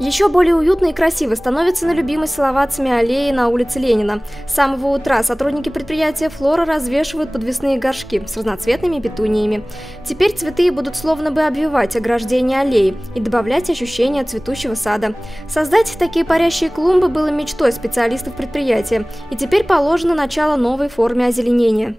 Еще более уютно и красиво становится на любимой салаватцами аллеи на улице Ленина. С самого утра сотрудники предприятия «Флора» развешивают подвесные горшки с разноцветными петуниями. Теперь цветы будут словно бы обвивать ограждение аллеи и добавлять ощущение цветущего сада. Создать такие парящие клумбы было мечтой специалистов предприятия, и теперь положено начало новой форме озеленения.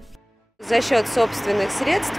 За счет собственных средств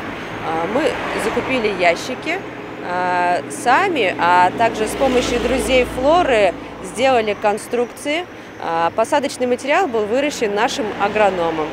а, мы закупили ящики, сами, а также с помощью друзей Флоры сделали конструкции. А, посадочный материал был выращен нашим агрономом.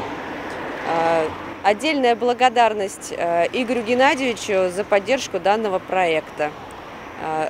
А, отдельная благодарность Игорю Геннадьевичу за поддержку данного проекта.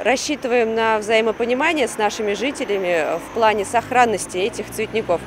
Рассчитываем на взаимопонимание с нашими жителями в плане сохранности этих цветников.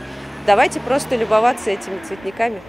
Давайте просто любоваться этими цветниками.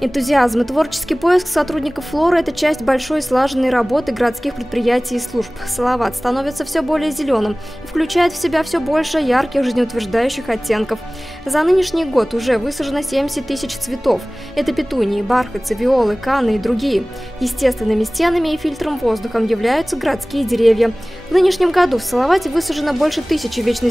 Энтузиазм и творческий поиск сотрудников «Флоры» – это часть большой слаженной работы городских предприятий и служб. Салават становится все более зеленым и включает в себя все больше ярких жизнеутверждающих оттенков. За нынешний год уже высажено 70 тысяч цветов. Это петунии, бархатцы, виолы, каны и другие. Естественными стенами и фильтром воздухом являются городские деревья. В нынешнем году в Салавате высажено больше тысячи вечно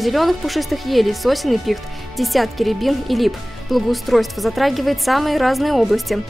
зеленых пушистых елей, сосен и пихт, десятки рябин и лип. Благоустройство затрагивает самые разные области.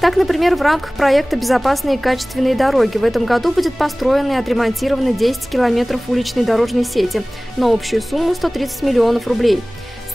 Так, например, в рамках проекта «Безопасные и качественные дороги» в этом году будет построено и отремонтировано 10 километров уличной дорожной сети на общую сумму 130 миллионов рублей.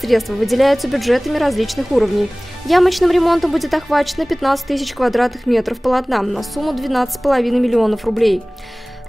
Средства выделяются бюджетами различных уровней. Ямочным ремонтом будет охвачено 15 тысяч квадратных метров полотна на сумму 12,5 миллионов рублей.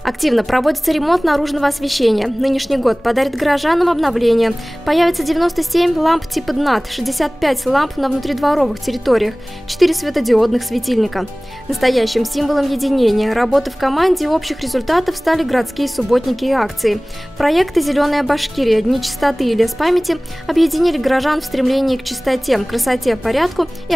Активно проводится ремонт наружного освещения. Нынешний год подарит горожанам обновление. Появится 97 ламп типа ДНАТ, 65 ламп на внутридворовых территориях, 4 светодиодных светильника. Настоящим символом единения, работы в команде и общих результатов стали городские субботники и акции. Проекты «Зеленая Башкирия», «Дни чистоты» и «Лес памяти» объединили горожан в стремлении к чистоте, красоте, порядку и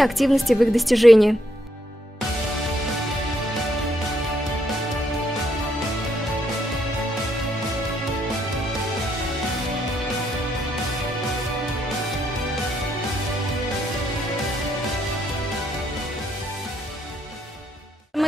активности в их достижении.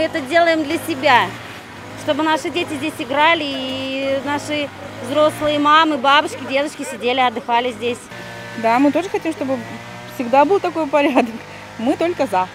Это делаем для себя, чтобы наши дети здесь играли, и наши взрослые мамы, бабушки, дедушки сидели, отдыхали здесь. Да, мы тоже хотим, чтобы всегда был такой порядок. Мы только за.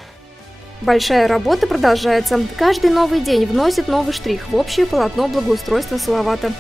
Большая работа продолжается. Каждый новый день вносит новый штрих в общее полотно благоустройства Салавата.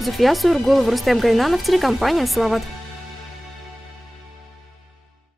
Зуфия Суергулова, Рустем Гайнанов, телекомпания «Салават».